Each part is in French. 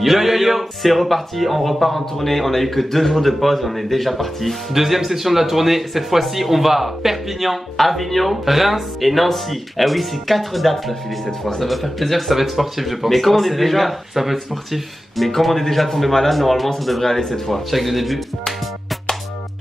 Yo yo yo C'est reparti, on repart en tournée, on a eu que deux jours de pause et on est déjà parti. Deuxième session de la tournée, cette fois-ci on va à Perpignan, Avignon Reims. et Nancy. Ah oui, c'est quatre dates d'affilée cette fois. Ça va faire plaisir, ça va être sportif je pense. Mais comme on Ah, est déjà- Ça va être sportif. Mais comme on est déjà tombé malade, normalement ça devrait aller cette fois. Check de début.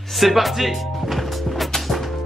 C'est parti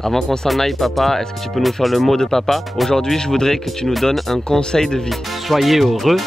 Avant qu'on s'en aille, papa, est-ce que tu peux nous faire le mot de papa? Aujourd'hui, je voudrais que tu nous donnes un conseil de vie. Soyez heureux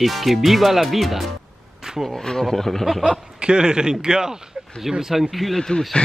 et que viva la vida. Quel ringard Je vous encule tous.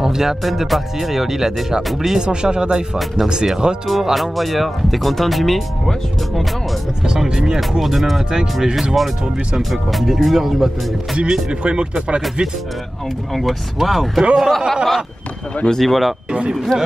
On vient à peine de partir et Oli il a déjà oublié son chargeur d'iPhone. Donc c'est retour à l'envoyeur. T'es content Jimmy? Ouais, je suis super content, ouais. Sens que Jimmy a cours demain matin, qu'il voulait juste voir le tourbus un peu, quoi. Il est 1h du matin. Jimmy, le premier mot qui passe par la tête, vite euh, ang- Angoisse. Waouh Nous y voilà.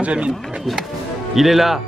Jamil. Il est là,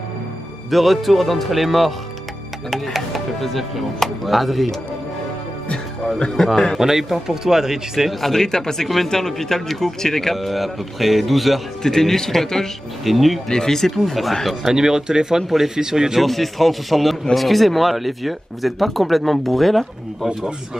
de retour d'entre les morts. Ça fait plaisir frérot. Adri. Ah. On a eu peur pour toi Adri, tu sais. Adri, t'as passé combien de temps à l'hôpital du coup Petit récap Euh, à peu près 12 heures. T'étais nu sous ta toge T'es nu Les filles s'épouvent. Ah. Un numéro de téléphone pour les filles sur YouTube 06 30 69. Excusez-moi les vieux, vous êtes pas complètement bourrés là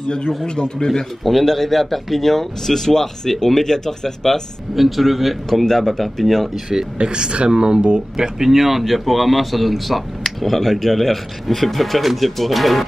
Il y a du rouge dans tous les verres. On vient d'arriver à Perpignan. Ce soir, c'est au Mediator que ça se passe. Viens de te lever. Comme d'hab à Perpignan, il fait extrêmement beau. Perpignan, diaporama, ça donne ça. Oh la galère. Ne fais pas faire une diaporama.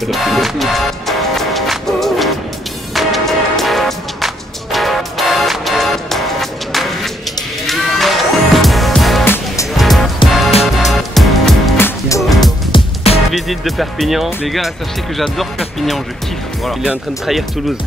Visite de Perpignan. Les gars, sachez que j'adore Perpignan, je kiffe. Voilà. Il est en train de trahir Toulouse.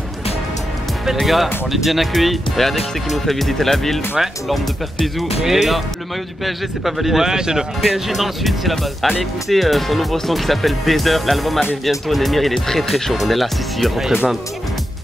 Les gars, on est bien accueillis. Regardez qui c'est qui nous fait visiter la ville. Ouais, l'orme de Perpizou. Il est là. Le maillot du PSG, c'est pas validé, Ouais, sachez-le. PSG dans le sud, c'est la base. Allez écoutez euh, son nouveau son qui s'appelle Baiser. L'album arrive bientôt. Nemir il est très très chaud. On est là, si si, il représente.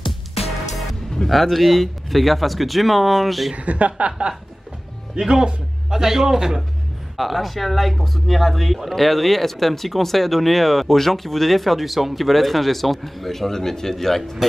Adri, fais gaffe à ce que tu manges. Il gonfle Il gonfle Lâchez un like pour soutenir Adri. Et Adri, est-ce que tu as un petit conseil à donner euh, aux gens qui voudraient faire du son, qui veulent être ingé son? Mais changer de métier direct.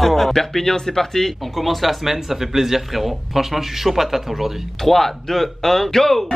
Perpignan, c'est parti. On commence la semaine, ça fait plaisir frérot. Franchement, je suis chaud patate aujourd'hui. 3, 2, 1, go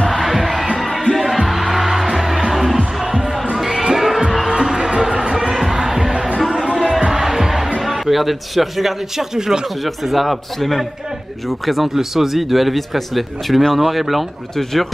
Regardez le t-shirt? Je regarde le t-shirt toujours. Je te jure, c'est arabe, tous les mêmes. Je vous présente le sosie de Elvis Presley. Tu le mets en noir et blanc, je te jure.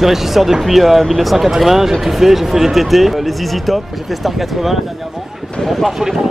Suis régisseur depuis euh, 1980, j'ai tout fait, j'ai fait les TT, euh, les Easy Top, j'ai fait Star 80 là, dernièrement. On part sur les bons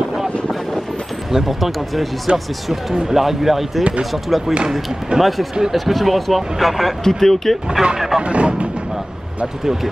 L'important quand tu es régisseur, c'est surtout la régularité et surtout la cohésion d'équipe. Max, est-ce que, est-ce que tu me reçois? Tout à fait. Tout est ok? Tout est ok, parfaitement. Voilà, là tout est ok.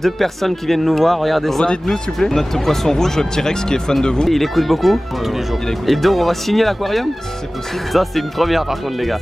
Deux personnes qui viennent nous voir, regardez ça. Redites-nous s'il vous plaît. Notre poisson rouge, le petit Rex qui est fan de vous. Il écoute beaucoup Tous les jours. Il écoute. Et donc on va signer l'aquarium C'est possible. Ça c'est une première par contre les gars.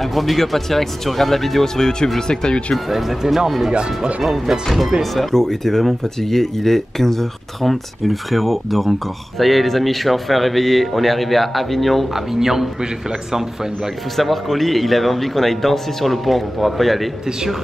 Un gros big up à T-Rex si tu regardes la vidéo sur YouTube. Je sais que t'as YouTube. Vous êtes énormes les gars. Franchement vous participez. Flo était vraiment fatigué, il est 15h30. Et le frérot dort encore. Ça y est les amis, je suis enfin réveillé. On est arrivé à Avignon. Avignon. Oui, j'ai fait l'accent pour faire une blague. Il faut savoir qu'Oli, il avait envie qu'on aille danser sur le pont. On pourra pas y aller. T'es sûr?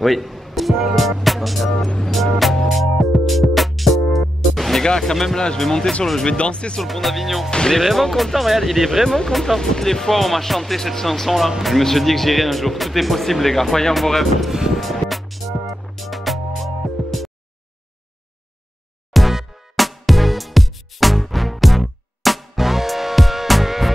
Oui. Les gars, quand même là, je vais monter sur le, je vais danser sur le pont d'Avignon. Il est vraiment content, regarde, il est vraiment content. Toutes les fois où on m'a chanté cette chanson là, je me suis dit que j'irai un jour. Tout est possible les gars, croyez en vos rêves.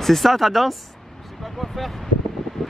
C'est ça ta danse? Je sais pas quoi faire.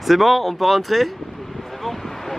C'est bon, on peut rentrer?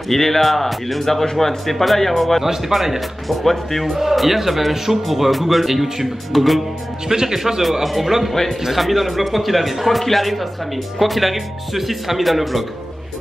Il est là, il nous a rejoint. T'étais pas là hier, Wawan Non, j'étais pas là hier. Pourquoi t'étais où Hier, j'avais un show pour euh, Google et YouTube. Google. Je peux dire quelque chose euh, au vlog Ouais, qui sera mis dans le vlog quoi qu'il arrive. Quoi qu'il arrive, ça sera mis. Quoi qu'il arrive, ceci sera mis dans le vlog.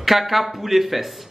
Caca poulet fesses.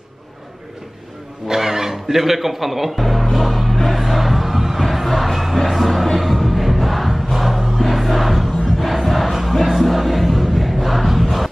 Les vrais comprendront.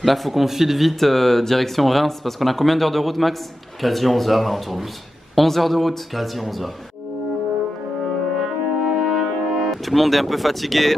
Là, faut qu'on file vite euh, direction Reims parce qu'on a combien d'heures de route, Max Quasi 11h là en tourbus. 11 heures de route. Quasi 11h. Tout le monde est un peu fatigué.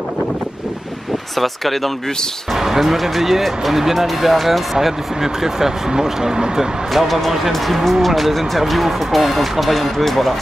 Ça va se caler dans le bus. Je viens de me réveiller, on est bien arrivé à Reims. Arrête de filmer près frère, je suis moche là le matin. Là on va manger un petit bout, on a des interviews, faut qu'on travaille un peu et voilà.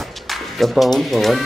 T'as pas honte, Wawan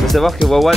Faut savoir que Wawan,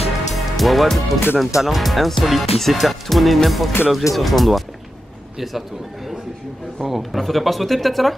Wawad possède un talent insolite. Il sait faire tourner n'importe quel objet sur son doigt. Et ça tourne. Oh. On la ferait pas sauter peut-être celle-là?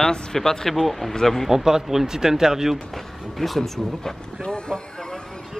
Reims fait pas très beau, on vous avoue. On part pour une petite interview. En plus, ça me s'ouvre pas.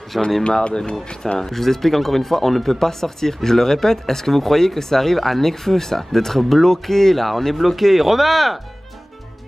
J'en ai marre de nous, putain. Je vous explique encore une fois, on ne peut pas sortir. Je le répète, est-ce que vous croyez que ça arrive à Necfeu ça? D'être bloqué là, on est bloqué. Romain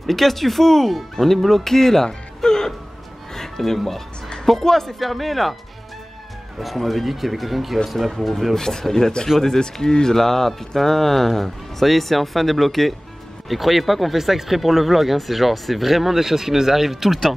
Mais qu'est-ce que tu fous? On est bloqué là. J'en ai marre. Pourquoi c'est fermé là? Parce qu'on m'avait dit qu'il y avait quelqu'un qui restait là pour ouvrir le portail. Il a toujours des excuses là, putain. Ça y est, c'est enfin débloqué. Et croyez pas qu'on fait ça exprès pour le vlog, hein. c'est genre, c'est vraiment des choses qui nous arrivent tout le temps.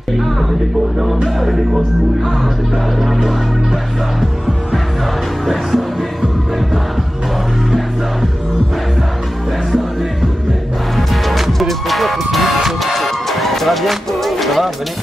Ça va bien? Ça va, venez.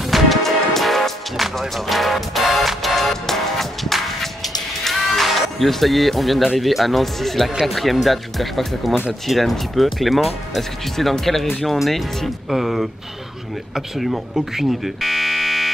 Yo, ça y est, on vient d'arriver à Nancy, c'est la quatrième date, je vous cache pas que ça commence à tirer un petit peu. Clément, est-ce que tu sais dans quelle région on est ici? Euh, j'en ai absolument aucune idée.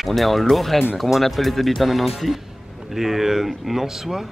On est en Lorraine. Comment on appelle les habitants de Nancy? Les euh, Nansois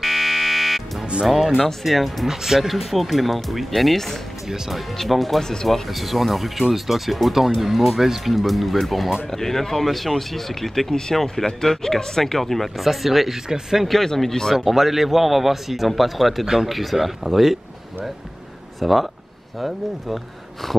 Non, Nancéen. Tu as tout faux, Clément. Oui. Yanis, Yes, arrête. tu vends quoi ce soir ce soir, on est en rupture de stock. C'est autant une mauvaise qu'une bonne nouvelle pour moi. Il y a une information aussi, c'est que les techniciens ont fait la teuf jusqu'à 5h du matin. Ça c'est vrai, jusqu'à 5h ils ont mis du sang. On va aller les voir, on va voir s'ils ont pas trop la tête dans le cul ceux-là. Adri Ouais. Ça va Ça va bien toi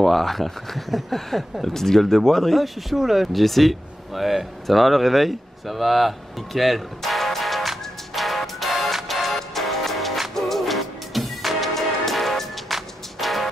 Ouah. La petite gueule de bois, Adri Ah, je suis chaud là. Jessie, Ouais, ça va le réveil ça va, nickel.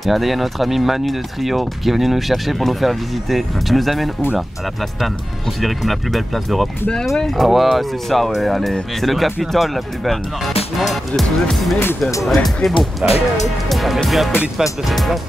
Regardez, il y a notre ami Manu de Trio qui est venu nous chercher pour nous faire visiter. Tu nous amènes où là? À la place Stan, considérée comme la plus belle place d'Europe. Ah ouais, c'est ça, ouais, allez. C'est c'est le. Capitole la plus belle. J'ai sous-estimé, mais ça a l'air très beau. Ça réduit un peu l'espace de cette place.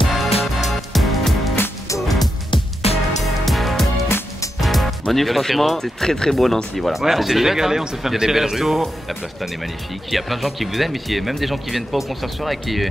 Manu, franchement, c'est très très beau Nancy, voilà. Ouais, on s'est régalé, hein. on s'est fait un Il y a des petit belles resto. La place Stan est magnifique. Il y a plein de gens qui vous aiment ici, même des gens qui viennent pas au concert soir et qui, Ouais.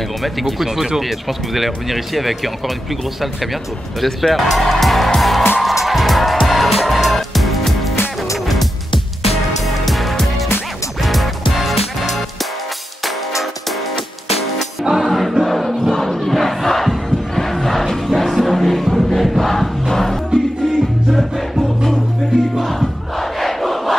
qui vous remettent et Beaucoup qui de sont photos. surpris. Je pense que vous allez revenir ici avec encore une plus grosse salle très bientôt. J'espère.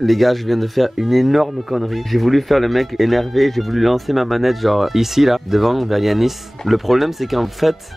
Les gars, je viens de faire une énorme connerie. J'ai voulu faire le mec énervé, j'ai voulu lancer ma manette genre ici là, devant vers Yanis. Le problème c'est qu'en fait,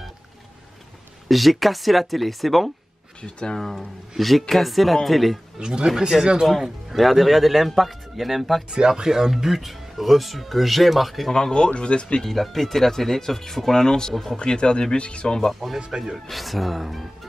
j'ai cassé la télé, c'est bon? Putain. J'ai cassé la télé. Je voudrais préciser un truc. Regardez, regardez l'impact, il y a l'impact. C'est après un but reçu que j'ai marqué. Donc en gros, je vous explique, il a pété la télé, sauf qu'il faut qu'on l'annonce aux propriétaires des bus qui sont en bas. En espagnol. Putain,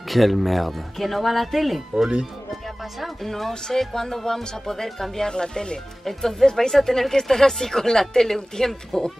quelle merde. Que no va la tele. Oli. ¿Qué ha pasado? No sé cuándo vamos a poder cambiar la tele. Entonces vais a tener que estar así con la tele un tiempo.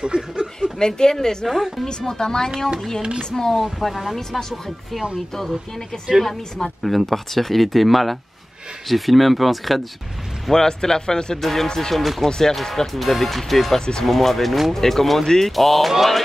¿Me entiendes, no? El mismo tamaño y el mismo, para la misma sujeción y todo. Tiene que ser la misma. Il vient de partir, il était mal. hein. J'ai filmé un peu en scred. Voilà, c'était la fin de cette deuxième session de concert. J'espère que vous avez kiffé passer ce moment avec nous. Et comme on dit, au revoir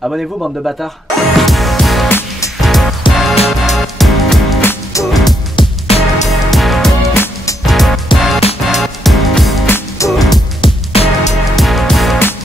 Abonnez-vous, bande de bâtards.